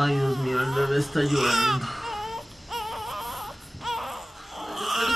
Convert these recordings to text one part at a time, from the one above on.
Ay, Dios mío, el bebé está llorando.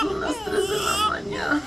Son las 3 de la mañana.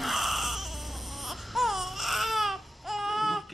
Ok.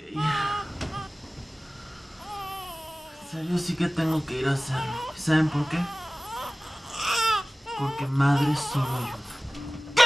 En serio, sí que tengo que ir a hacerlo. ¿Saben por qué? Porque madre solo ayuda.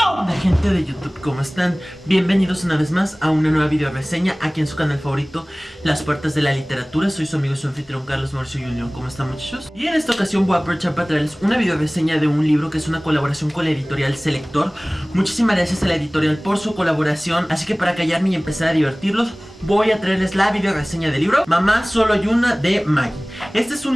Hola gente de YouTube, ¿cómo están? Bienvenidos una vez más a una nueva video reseña aquí en su canal favorito Las Puertas de la Literatura Soy su amigo y su anfitrión Carlos Mauricio Jr. ¿Cómo están muchachos? Y en esta ocasión voy a aprovechar para traerles una video reseña de un libro que es una colaboración con la editorial Selector Muchísimas gracias a la editorial por su colaboración Así que para callarme y empezar a divertirlos Voy a traerles la video reseña del libro Mamá solo hay una de Maggie este es un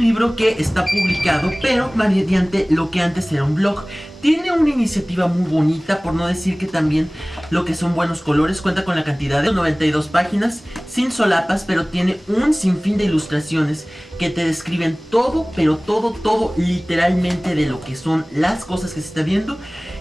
libro que está publicado, pero mediante lo que antes era un blog. Tiene una iniciativa muy bonita, por no decir que también lo que son buenos colores. Cuenta con la cantidad de 92 páginas, sin solapas, pero tiene un sinfín de ilustraciones que te describen todo, pero todo, todo literalmente de lo que son las cosas que se está viendo.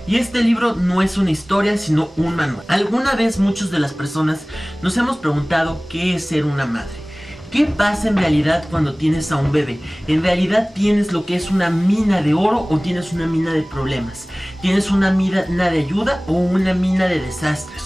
Y este libro no es una historia, sino un manual. Alguna vez muchos de las personas nos hemos preguntado qué es ser una madre. ¿Qué pasa en realidad cuando tienes a un bebé? En realidad tienes lo que es una mina de oro o tienes una mina de problemas. Tienes una mina de ayuda o una mina de desastres.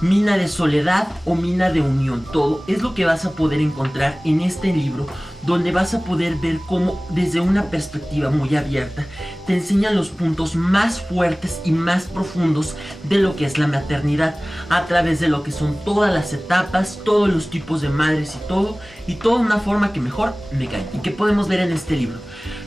Mina de soledad o mina de unión. Todo es lo que vas a poder encontrar en este libro donde vas a poder ver cómo desde una perspectiva muy abierta te enseñan los puntos más fuertes y más profundos de lo que es la maternidad a través de lo que son todas las etapas, todos los tipos de madres y todo y toda una forma que mejor me cae. ¿Y qué podemos ver en este libro?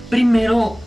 Primero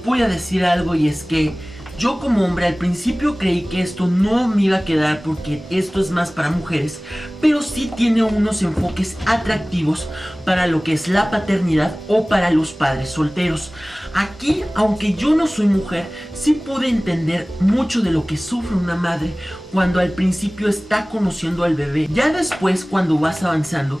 voy a decir algo y es que yo como hombre al principio creí que esto no me iba a quedar porque esto es más para mujeres, pero sí tiene unos enfoques atractivos para lo que es la paternidad o para los padres solteros. Aquí, aunque yo no soy mujer, sí pude entender mucho de lo que sufre una madre cuando al principio está conociendo al bebé. Ya después, cuando vas avanzando,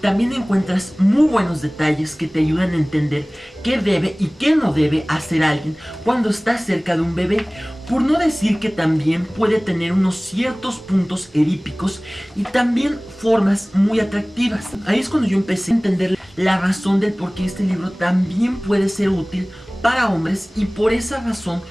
también encuentras muy buenos detalles que te ayudan a entender qué debe y qué no debe hacer alguien cuando está cerca de un bebé. Por no decir que también puede tener unos ciertos puntos erípicos y también formas muy atractivas. Ahí es cuando yo empecé a entender la razón del por qué este libro también puede ser útil para hombres y por esa razón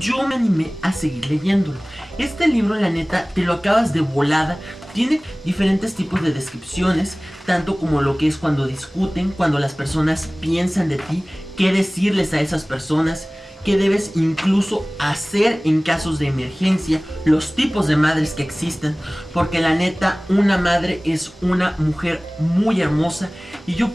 yo me animé a seguir leyéndolo. Este libro, la neta, te lo acabas de volada. Tiene diferentes tipos de descripciones, tanto como lo que es cuando discuten, cuando las personas piensan de ti, qué decirles a esas personas, qué debes incluso hacer en casos de emergencia, los tipos de madres que existen, porque la neta, una madre es una mujer muy hermosa y yo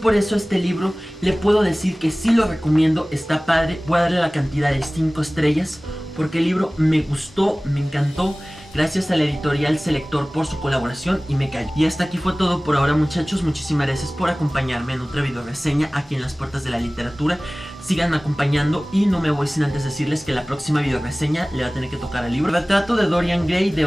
por eso este libro le puedo decir que sí lo recomiendo, está padre, voy a darle la cantidad de 5 estrellas, porque el libro me gustó, me encantó. Gracias a la editorial Selector por su colaboración y me callo. Y hasta aquí fue todo por ahora muchachos. Muchísimas gracias por acompañarme en otra video reseña aquí en las puertas de la literatura. Sigan acompañando y no me voy sin antes decirles que la próxima video reseña le va a tener que tocar al libro. Retrato de Dorian Gray de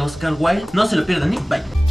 Oscar Wilde. No se lo pierdan ni bye.